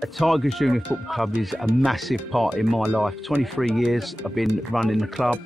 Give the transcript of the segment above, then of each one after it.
A Tigers Junior Football Club is a massive part in my life. 23 years I've been running the club.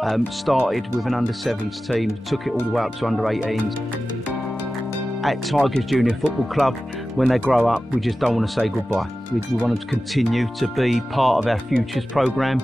Um, started with an under sevens team, took it all the way up to under 18s. At Tigers Junior Football Club, when they grow up, we just don't want to say goodbye. We, we want them to continue to be part of our Futures programme.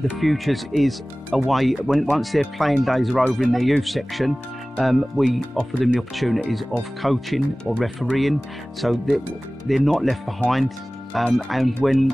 The Futures is a way, when, once their playing days are over in their youth section, um, we offer them the opportunities of coaching or refereeing, so they're, they're not left behind. Um, and when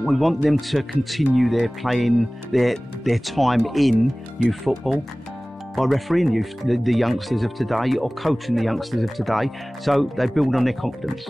we want them to continue their playing their their time in youth football by refereeing youth, the, the youngsters of today or coaching the youngsters of today, so they build on their confidence.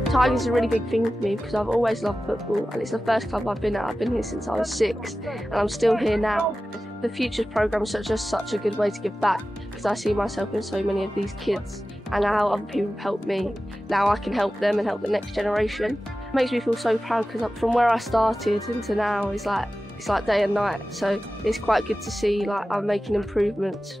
Tigers is a really big thing for me because I've always loved football and it's the first club I've been at. I've been here since I was six and I'm still here now. The Futures programme is a, such a good way to give back because I see myself in so many of these kids and how other people have helped me. Now I can help them and help the next generation. It makes me feel so proud because from where I started into now is like it's like day and night. So it's quite good to see like I'm making improvements.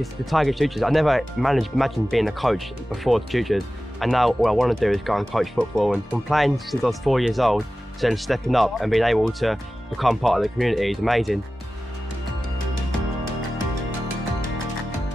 It's the Tigers Futures. I never managed imagined being a coach before the Futures and now all I want to do is go and coach football. And from playing since I was four years old, to then stepping up and being able to become part of the community is amazing.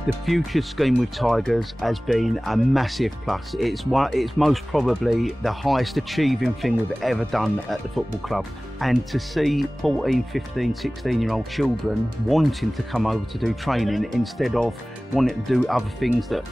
The future scheme with Tigers has been a massive plus. It's one, it's most probably the highest achieving thing we've ever done at the football club. And to see 14, 15, 16 year old children wanting to come over to do training instead of wanting to do other things that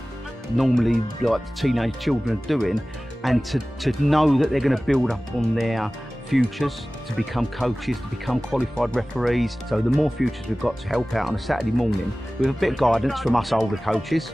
normally like teenage children are doing and to, to know that they're going to build up on their futures to become coaches, to become qualified referees. So the more futures we've got to help out on a Saturday morning with a bit of guidance from us older coaches,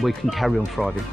we can carry on thriving.